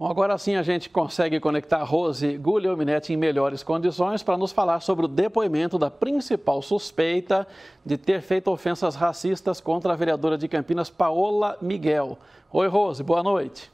Bom, agora sim a gente consegue conectar Rose Guglielminetti em melhores condições para nos falar sobre o depoimento da principal suspeita de ter feito ofensas racistas contra a vereadora de Campinas, Paola Miguel. Oi, Rose, boa noite.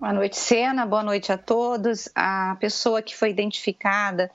Boa noite, Sena. Boa noite a todos. A pessoa que foi identificada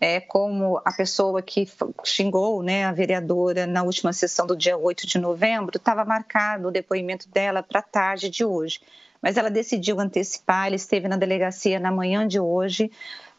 é, como a pessoa que xingou né, a vereadora na última sessão do dia 8 de novembro, estava marcado o depoimento dela para a tarde de hoje mas ela decidiu antecipar, ela esteve na delegacia na manhã de hoje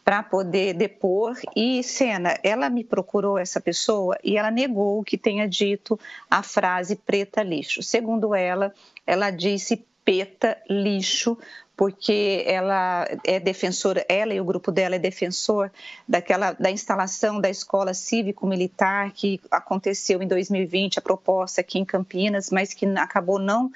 para poder depor e Sena, ela me procurou essa pessoa e ela negou que tenha dito a frase preta lixo. Segundo ela, ela disse peta lixo porque ela é defensora, ela e o grupo dela é defensor daquela da instalação da escola cívico-militar que aconteceu em 2020, a proposta aqui em Campinas, mas que acabou não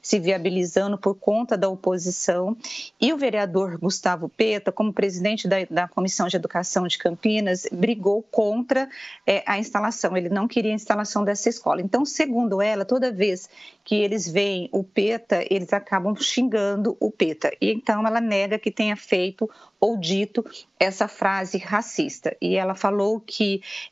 se viabilizando por conta da oposição. E o vereador Gustavo Peta, como presidente da, da Comissão de Educação de Campinas, brigou contra é, a instalação. Ele não queria a instalação dessa escola. Então, segundo ela, toda vez que eles veem o PETA, eles acabam xingando o PETA. Então ela nega que tenha feito ou dito essa frase racista. E ela falou que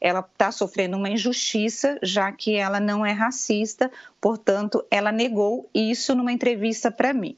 ela está sofrendo uma injustiça, já que ela não é racista, portanto, ela negou isso numa entrevista para mim.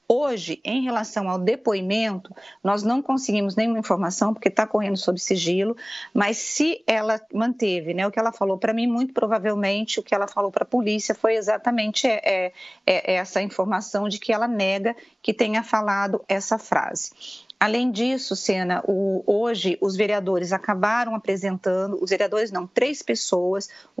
Hoje, em relação ao depoimento, nós não conseguimos nenhuma informação, porque está correndo sob sigilo, mas se ela manteve né, o que ela falou para mim, muito provavelmente o que ela falou para a polícia foi exatamente é, é, é essa informação de que ela nega que tenha falado essa frase. Além disso, Sena, o, hoje os vereadores acabaram apresentando, os vereadores não, três pessoas, o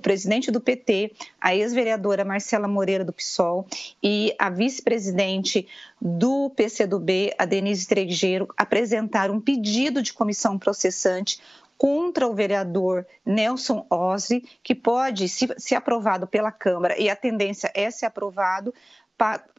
presidente do PT, a ex-vereadora Marcela Moreira do PSOL e a vice-presidente do PCdoB, a Denise Tregeiro, apresentaram um pedido de comissão processante contra o vereador Nelson Ozzi, que pode, se, se aprovado pela Câmara, e a tendência é ser aprovado,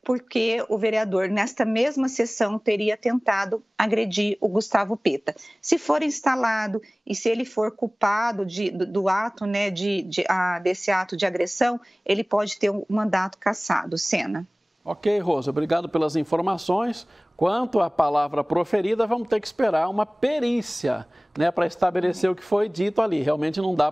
porque o vereador, nesta mesma sessão, teria tentado agredir o Gustavo Peta. Se for instalado e se ele for culpado de, do, do, ato, né, de, de a, desse ato de agressão, ele pode ter um mandato cassado. Sena. Ok, Rosa, obrigado pelas informações. Quanto à palavra proferida, vamos ter que esperar uma perícia né, para estabelecer o que foi dito ali. Realmente não dá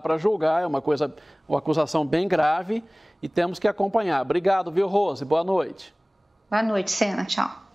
para julgar, é uma coisa, uma acusação bem grave e temos que acompanhar. Obrigado, viu, Rose? Boa noite. Boa noite, Sena. Tchau.